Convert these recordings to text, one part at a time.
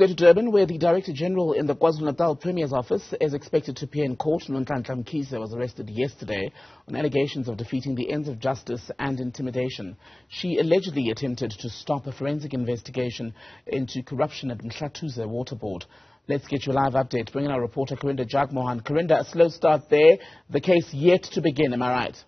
go to Durban, where the Director General in the KwaZulu-Natal Premier's office is expected to appear in court. Nonhlanhla Mkhize was arrested yesterday on allegations of defeating the ends of justice and intimidation. She allegedly attempted to stop a forensic investigation into corruption at Mhlathuze Water Board. Let's get you a live update. Bring in our reporter, Karinda Jagmohan. Karinda, a slow start there. The case yet to begin, am I right?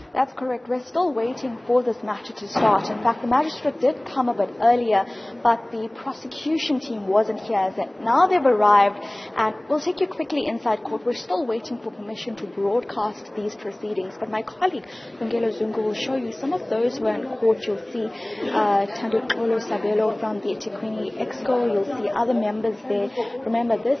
That's correct. We're still waiting for this matter to start. In fact, the magistrate did come a bit earlier, but the prosecution team wasn't here. As now they've arrived, and we'll take you quickly inside court. We're still waiting for permission to broadcast these proceedings, but my colleague Lungelo Zungu will show you some of those who are in court. You'll see uh, Tando Sabelo from the eThekwini Exco. You'll see other members there. Remember, this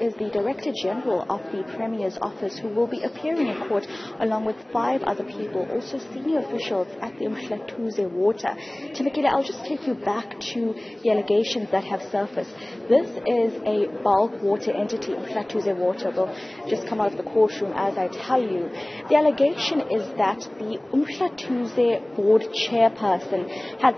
is the Director General of the Premier's office who will be appearing in court along with five other people. Also also senior officials at the Mhlathuze water. Timikile, I'll just take you back to the allegations that have surfaced. This is a bulk water entity, Mhlathuze water, will just come out of the courtroom as I tell you. The allegation is that the Mhlathuze board chairperson had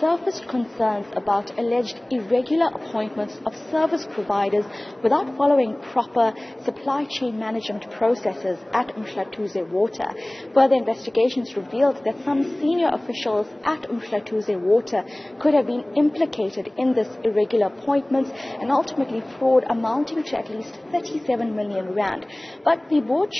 surfaced concerns about alleged irregular appointments of service providers without following proper supply chain management processes at Mhlathuze water. Further investigations revealed that some senior officials at Mhlathuze Water could have been implicated in this irregular appointments and ultimately fraud amounting to at least 37 million rand. But the board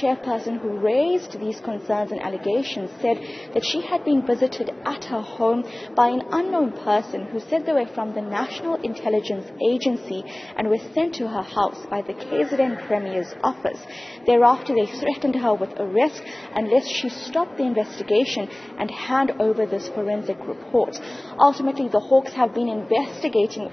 chairperson who raised these concerns and allegations said that she had been visited at her home by an unknown person who said they were from the National Intelligence Agency and were sent to her house by the KZN Premier's office. Thereafter, they threatened her with arrest unless she stopped the investigation investigation and hand over this forensic report. Ultimately, the Hawks have been investigating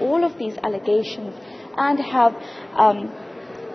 all of these allegations and have um,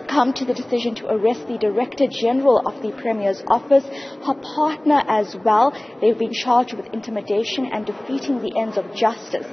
come to the decision to arrest the Director General of the Premier's office, her partner as well. They've been charged with intimidation and defeating the ends of justice.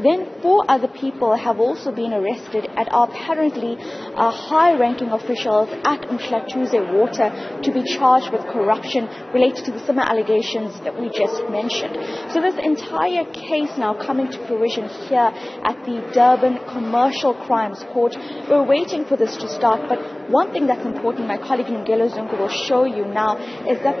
Then four other people have also been arrested and are apparently uh, high-ranking officials at Mhlathuze Water to be charged with corruption related to the similar allegations that we just mentioned. So this entire case now coming to fruition here at the Durban Commercial Crimes Court. We're waiting for this to start, but one thing that's important, my colleague Lungelo Zungu will show you now, is that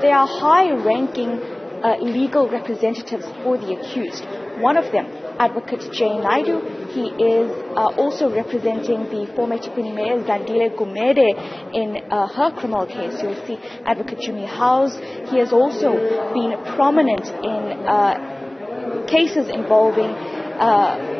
there are high-ranking uh, legal representatives for the accused. One of them, Advocate Jay Naidoo, he is uh, also representing the former eThekwini Mayor Zandile Gumede in uh, her criminal case. You'll see Advocate Jimmy Howse. He has also been prominent in uh, cases involving uh,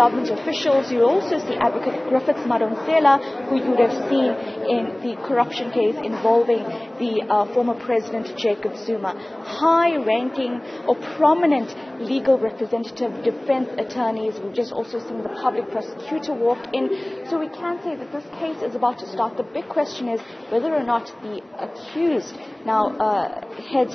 government officials. You also see Advocate Griffiths Madonsela, who you would have seen in the corruption case involving the uh, former President Jacob Zuma. High-ranking or prominent legal representative defense attorneys. We've just also seen the public prosecutor walk in. So we can say that this case is about to start. The big question is whether or not the accused, now uh, heads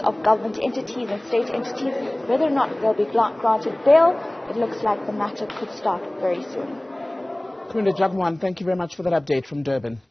of government entities and state entities, whether or not they'll be granted bail it looks like the matter could start very soon. Karinda Jagmohan, thank you very much for that update from Durban.